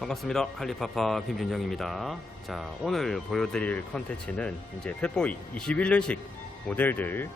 반갑습니다. 할리파파 김준영입니다. 자, 오늘 보여드릴 컨텐츠는 이제 펫보이 21년식 모델들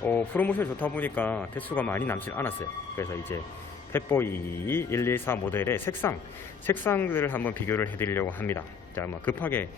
어, 프로모션 좋다 보니까 대수가 많이 남질 않았어요. 그래서 이제 펫보이 114 모델의 색상, 색상들을 한번 비교를 해드리려고 합니다. 자, 뭐 급하게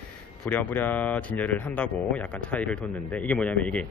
부랴부랴 진열을 한다고 약간 차이를 뒀는데 이게 뭐냐면 이게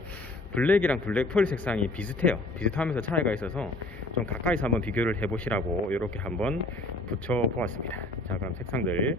블랙이랑 블랙펄 색상이 비슷해요. 비슷하면서 차이가 있어서 좀 가까이서 한번 비교를 해보시라고 이렇게 한번 붙여 보았습니다. 자, 그럼 색상들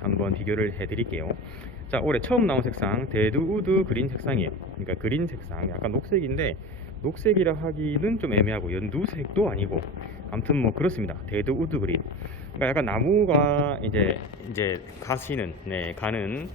한번 비교를 해 드릴게요. 자, 올해 처음 나온 색상 데드 우드 그린 색상이에요. 그러니까 그린 색상, 약간 녹색인데 녹색이라 하기는 좀 애매하고 연두색도 아니고 아무튼 뭐 그렇습니다. 데드 우드 그린. 그러니까 약간 나무가 이제 이제 가시는 네 가는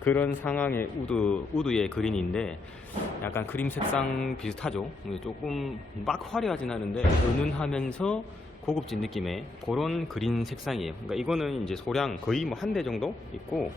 그런 상황의 우드 우드의 그린인데 약간 그림 색상 비슷하죠. 조금 막 화려하진 않은데 은은하면서 고급진 느낌의 그런 그린 색상이에요. 그러니까 이거는 이제 소량 거의 뭐 한 대 정도 있고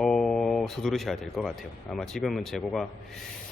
어 서두르셔야 될 것 같아요. 아마 지금은 재고가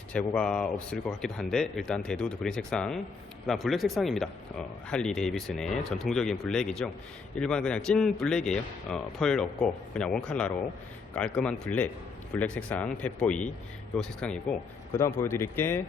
재고가 없을 것 같기도 한데 일단 데드우드 그린 색상 그다음 블랙 색상입니다. 어, 할리 데이비슨의 전통적인 블랙이죠. 일반 그냥 찐 블랙이에요. 어, 펄 없고 그냥 원 컬러로 깔끔한 블랙, 블랙 색상 펫보이 요 색상이고 그다음 보여드릴 게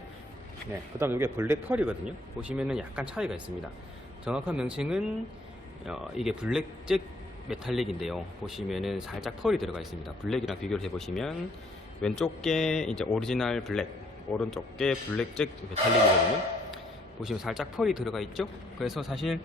네, 그다음 이게 블랙 펄이거든요. 보시면은 약간 차이가 있습니다. 정확한 명칭은 어, 이게 블랙잭 메탈릭인데요. 보시면은 살짝 펄이 들어가 있습니다. 블랙이랑 비교를 해보시면 왼쪽 게 이제 오리지널 블랙, 오른쪽 게 블랙잭 메탈릭이거든요. 보시면 살짝 펄이 들어가 있죠? 그래서 사실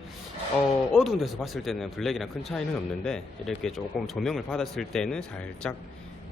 어, 어두운 데서 봤을 때는 블랙이랑 큰 차이는 없는데 이렇게 조금 조명을 받았을 때는 살짝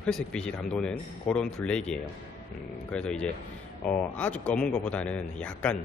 회색빛이 담도는 그런 블랙이에요. 음, 그래서 이제 어, 아주 검은 것보다는 약간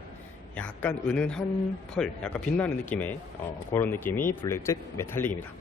약간 은은한 펄, 약간 빛나는 느낌의 어, 그런 느낌이 블랙잭 메탈릭입니다.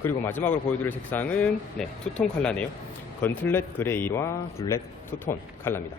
그리고 마지막으로 보여드릴 색상은 네, 투톤 컬러네요. 건틀렛 그레이와 블랙 투톤 컬러입니다.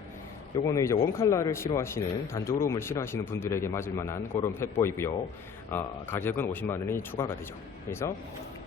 요거는 이제 원 컬러를 싫어하시는 단조로움을 싫어하시는 분들에게 맞을 만한 그런 펫보이고요. 어, 가격은 50만 원이 추가가 되죠. 그래서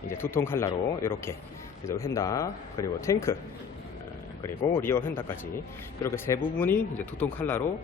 이제 투톤 컬러로 이렇게 그래서 휀다 그리고 탱크 어, 그리고 리어 휀다까지 이렇게 세 부분이 이제 투톤 컬러로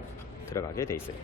들어가게 돼 있어요.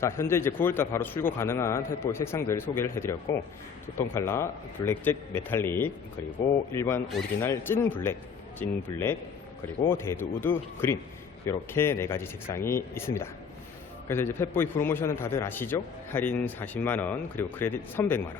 자, 현재 이제 9월달 바로 출고 가능한 펫보이 색상들 소개를 해드렸고, 투톤 컬러, 블랙잭 메탈릭, 그리고 일반 오리지널 찐 블랙, 찐 블랙, 그리고 데드 우드 그린, 이렇게 네 가지 색상이 있습니다. 그래서 이제 펫보이 프로모션은 다들 아시죠? 할인 40만원, 그리고 크레딧 300만원,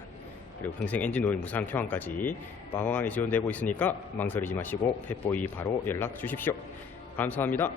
그리고 평생 엔진 오일 무상 교환까지 마방하게 지원되고 있으니까 망설이지 마시고 펫보이 바로 연락 주십시오. 감사합니다.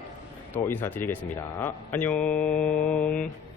또 인사드리겠습니다. 안녕.